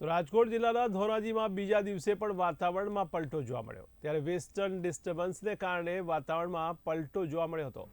તો રાજકોટ જિલ્લાના ધોરાજીમાં બીજા દિવસે પણ વાતાવરણમાં પલટો જોવા મળ્યો. ત્યારે વેસ્ટર્ન ડિસ્ટર્બન્સને કારણે વાતાવરણમાં પલટો જોવા મળ્યો હતો.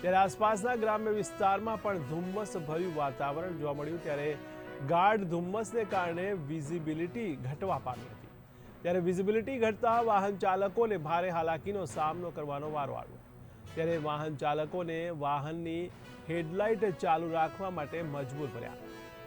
ત્યારે આસપાસના ગ્રામ્ય વિસ્તારમાં પણ ધુમ્મસ ભર્યું વાતાવરણ જોવા મળ્યું. ત્યારે ગાઢ ધુમ્મસને કારણે વિઝિબિલિટી ઘટવા પામી હતી. ત્યારે વિઝિબિલિટી ઘટતા વાહન ચાલકોને ભારે હાલાકીનો સામનો કરવાનો વારો આવ્યો. ત્યારે વાહન ચાલકોને વાહનની હેડલાઇટ ચાલુ રાખવા માટે મજબૂર કર્યા.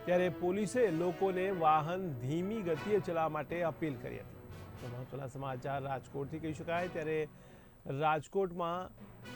ત્યારે પોલીસે લોકોને વાહન ધીમી ગતિએ ચલાવવા માટે અપીલ કરી હતી. તો મહત્વના સમાચાર રાજકોટથી કહી શકાય. ત્યારે રાજકોટમાં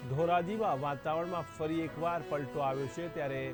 ધોરાજીમાં વાતાવરણમાં ફરી એકવાર પલટો આવ્યો છે. ત્યારે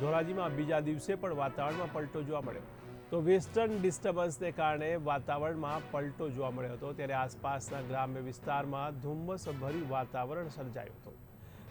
ધોરાજીમાં બીજા દિવસે પણ વાતાવરણમાં પલટો જોવા મળ્યો. તો વેસ્ટર્ન ડિસ્ટર્બન્સને કારણે વાતાવરણમાં પલટો જોવા મળ્યો હતો. ત્યારે આસપાસના ગ્રામ્ય વિસ્તારમાં ધુમ્મસભર્યું વાતાવરણ સર્જાયું હતું.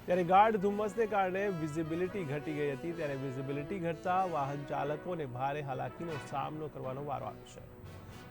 ત્યારે ગાઢ ધુમ્મસને કારણે વિઝિબિલિટી ઘટી ગઈ હતી. ત્યારે વિઝિબિલિટી ઘટતા વાહન ચાલકોને ભારે હાલાકીનો સામનો કરવાનો વારો આવ્યો છે.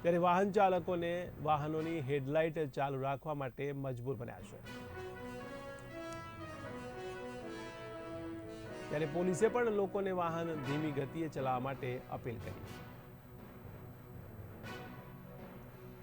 ત્યારે વાહન ચાલકોને વાહનોની હેડલાઇટ ચાલુ રાખવા માટે મજબૂર બન્યા છે. ત્યારે પોલીસે પણ લોકોને વાહન ધીમી ગતિએ ચલાવવા માટે અપીલ કરી.